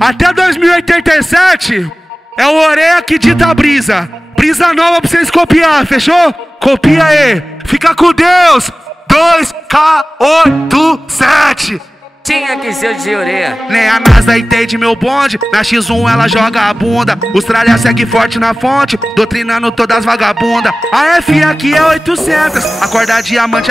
Até 2087 é o Oreia que dita a brisa. Brisa nova pra vocês copiar, fechou? Copia aí. Fica com Deus. 2K87. Tinha que ser de orelha. Nem a NASA entende meu bonde. Na X1 ela joga a bunda. Austrália segue forte na fonte, doutrinando todas as vagabundas. A F aqui é 800. Acorda diamante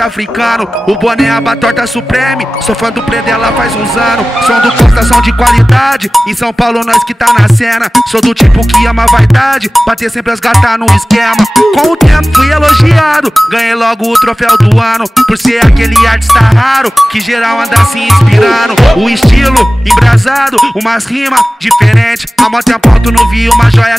africano. O boné é a torta supreme. Sou fã do play dela faz uns anos. Som do Costa, som de qualidade. Em São Paulo, nós que tá na cena. Sou do tipo que ama vaidade. Pra ter sempre as gatas no esquema. Com o tempo fui elogiado. Ganhei logo o troféu do ano. Por ser aquele artista raro. Que geral anda se inspirando. O estilo embrasado, umas rimas diferentes. A moto é ponto no vi, uma joia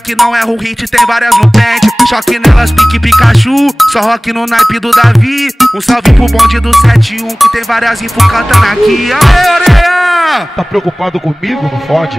que não é um hit, tem várias no pente. Choque nelas, pique Pikachu, só rock no naipe do Davi. Um salve pro bonde do 71 que tem várias info cantando aqui. Aê, orelha! Tá preocupado comigo? Não fode?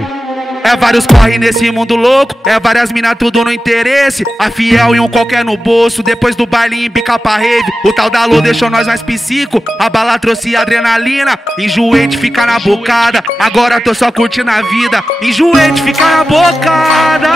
É vários corre nesse mundo louco, é várias minas tudo no interesse. A fiel e um qualquer no bolso, depois do baile em pica pra rave. O tal da Lô deixou nós mais psico, a bala trouxe adrenalina. Enjoei de ficar na bocada, agora tô só curtindo a vida. Enjoei de ficar na bocada.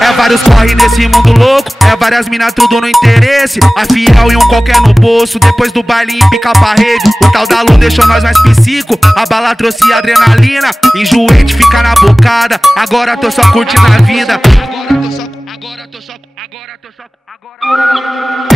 É vários corre nesse mundo louco, é várias minas tudo no interesse. A fiel e um qualquer no bolso, depois do baile pica pra rede. O tal da Lu deixou nós mais psico, a bala trouxe adrenalina. Enjoei de ficar na bocada, agora tô só curtindo a vida. Agora tô só, agora tô só, agora tô só, agora.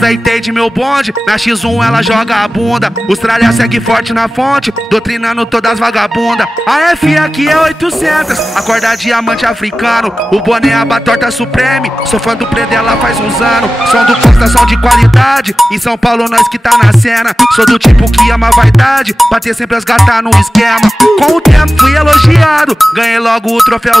Nem a NASA entende meu bonde. Na X1 ela joga a bunda. Austrália segue forte na fonte, doutrinando todas as vagabundas. A F aqui é 800. Acorda diamante africano. O boné é a torta supreme. Sou fã do play dela faz uns anos. Som do Costa, som de qualidade. Em São Paulo, nós que tá na cena. Sou do tipo que ama vaidade. Pra ter sempre as gatas no esquema. Com o tempo fui elogiado. Ganhei logo o troféu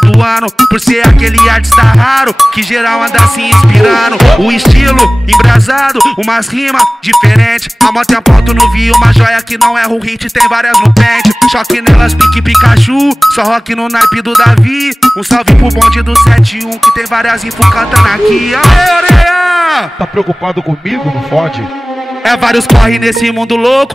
do ano. Por ser aquele artista raro. Que geral anda se inspirando. O estilo embrasado, umas rimas diferentes. A moto é ponto no vi, uma joia que não é um hit, tem várias no pente. Choque nelas, pique Pikachu, só rock no naipe do Davi. Um salve pro bonde do 71 que tem várias info cantando aqui. Aê! Tá preocupado comigo? Não fode? É vários corre nesse mundo louco,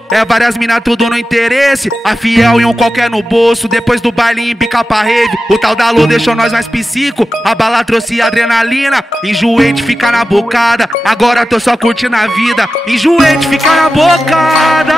é várias minas tudo no interesse. A fiel e um qualquer no bolso, depois do baile em pica pra rave. O tal da Lu deixou nós mais psico, a bala trouxe adrenalina. Enjoei de ficar na bocada, agora tô só curtindo a vida. Enjoei de ficar na bocada.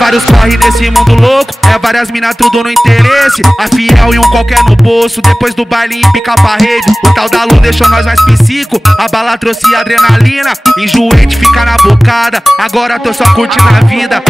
Vários corre nesse mundo louco, é várias minas tudo no interesse. A fiel e um qualquer no bolso, depois do baile pica pra rede. O tal da Lu deixou nós mais psico, a bala trouxe adrenalina. Enjoei de ficar na bocada, agora tô só curtindo a vida.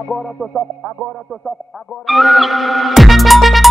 Agora tô só, agora tô só, agora tô só, agora.